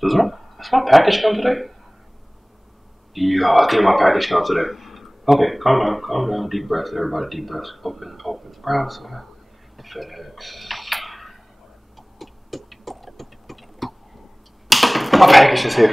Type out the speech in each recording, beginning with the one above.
Does my, does my package come today? Yeah, I think my package comes today. Okay, calm down, calm down. Deep breath, everybody. Deep breath. Open, open. Browser. FedEx. My package is here.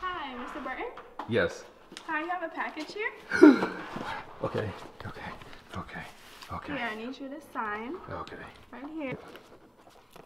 Hi, Mr. Burton. Yes. Hi, you have a package here. Okay, okay, okay, okay, Here, I need you to sign okay. right here.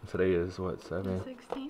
Today is what, The seven? 16th.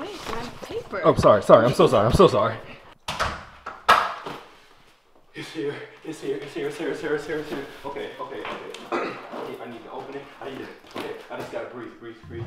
Wait, my paper. Oh, sorry, sorry. I'm so sorry. I'm so sorry. It's here. It's here. It's here. It's here. It's here. It's here. It's here. Okay. Okay. Okay. I need, I need to open it. I need to. Okay. I just gotta breathe. Breathe. Breathe.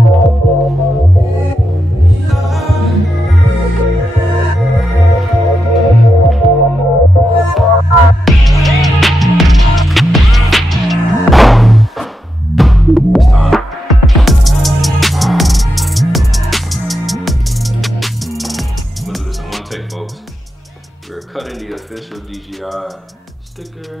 Sticker,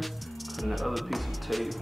cutting the other piece of tape.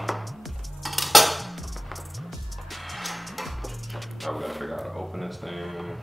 Now we gotta figure out how to open this thing.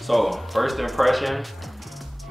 So, first impression,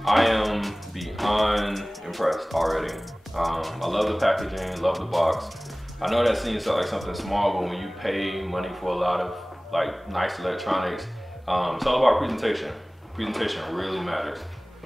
I am beyond impressed already. Um, I love the packaging, love the box. I know that seems like something small, but when you pay money for a lot of like nice electronics, um, it's all about presentation. Presentation really matters.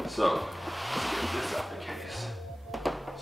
So, let's get this out the case.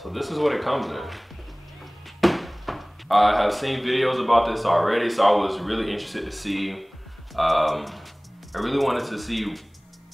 So this is what it comes in. I have seen videos about this already, so I was really interested to see. Um, I really wanted to see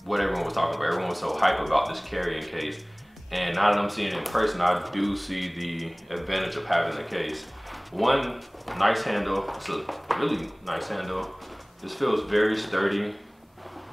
what everyone was talking about. Everyone was so hype about this carrying case. And now that I'm seeing it in person, I do see the advantage of having the case. One, nice handle. It's a really nice handle. This feels very sturdy.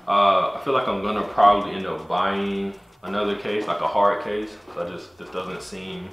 Uh, I feel like I'm gonna probably end up buying another case, like a hard case. I just, this doesn't seem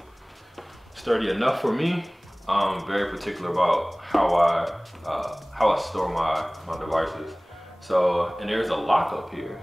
sturdy enough for me. I'm very particular about how I, uh, how I store my, my devices. So, and there's a lock up here.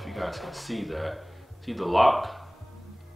If you guys can see that. See the lock?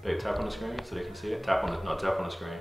Babe, tap on the screen so they can see it. Tap on the, no, tap on the screen.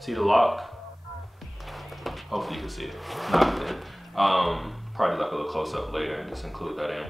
See the lock? Hopefully you can see it. Not then. Um, probably like a little close up later and just include that in.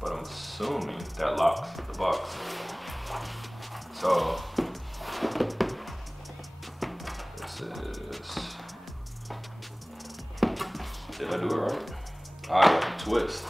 But I'm assuming that locks the box. So, this is, did I do it right? Ah, I like to twist.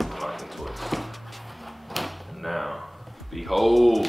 I twist. And now, behold.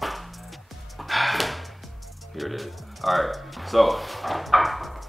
Here it is. All right, so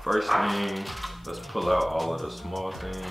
first thing, let's pull out all of the small things.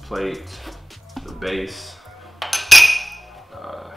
Plate, the base. Uh,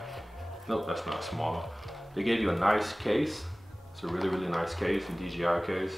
nope, that's not small. They gave you a nice case. It's a really, really nice case, a DJI case.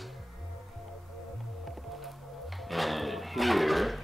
And here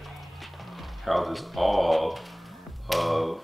houses all of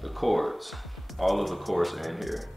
the cords. All of the cords are in here,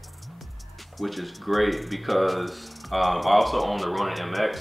which is great because um, I also own the Ronin MX.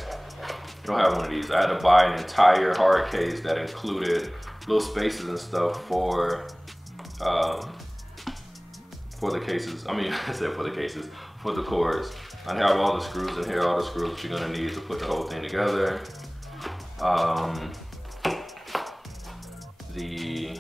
Don't have one of these. I had to buy an entire hard case that included little spaces and stuff for um, for the cases. I mean, I said for the cases, for the cords. I have all the screws in here, all the screws you're gonna need to put the whole thing together. Um, the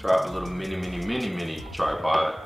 tri little mini, mini, mini, mini tripod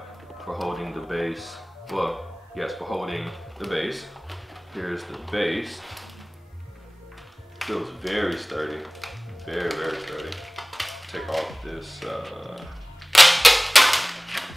for holding the base. Well, yes, for holding the base. Here's the base. Feels very sturdy, very, very sturdy. Take off this, uh,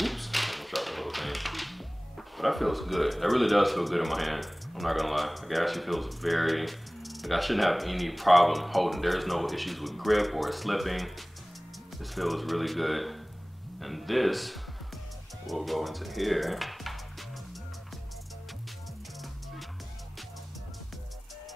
oops, drop the whole thing. But that feels good. That really does feel good in my hand. I'm not gonna lie. Like it actually feels very, like I shouldn't have any problem holding. There's no issues with grip or slipping. This feels really good. And this will go into here.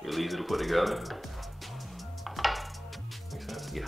Really easy to put together. Yeah.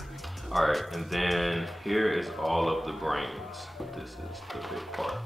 All right, and then here is all of the brains. This is the big part.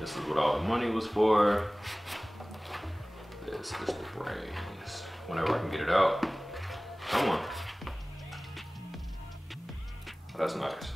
This is what all the money was for. This is the brains. Whenever I can get it out. Come on. That's nice.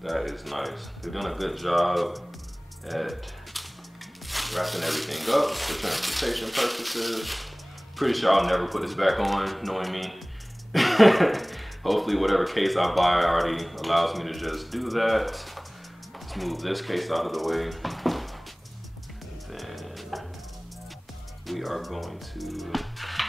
That is nice. They've done a good job at wrapping everything up for transportation purposes. Pretty sure I'll never put this back on, knowing me. Hopefully whatever case I buy already allows me to just do that. Let's move this case out of the way. And then we are going to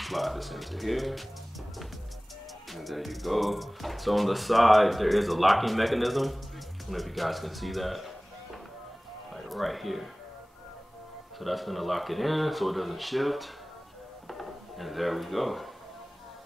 slide this into here. And there you go. So on the side, there is a locking mechanism. I don't know if you guys can see that. Like right here. So that's gonna lock it in so it doesn't shift. And there we go.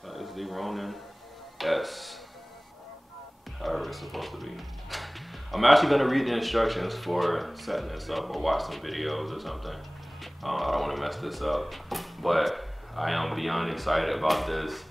That is the Ronin S. However it's supposed to be. I'm actually gonna read the instructions for setting this up or watch some videos or something. Uh, I don't wanna mess this up, but I am beyond excited about this.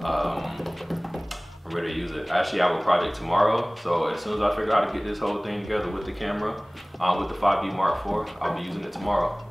Um, I'm ready to use it. Actually, I actually have a project tomorrow, so as soon as I figure out how to get this whole thing together with the camera, uh, with the 5D Mark IV, I'll be using it tomorrow.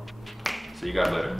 See you guys later.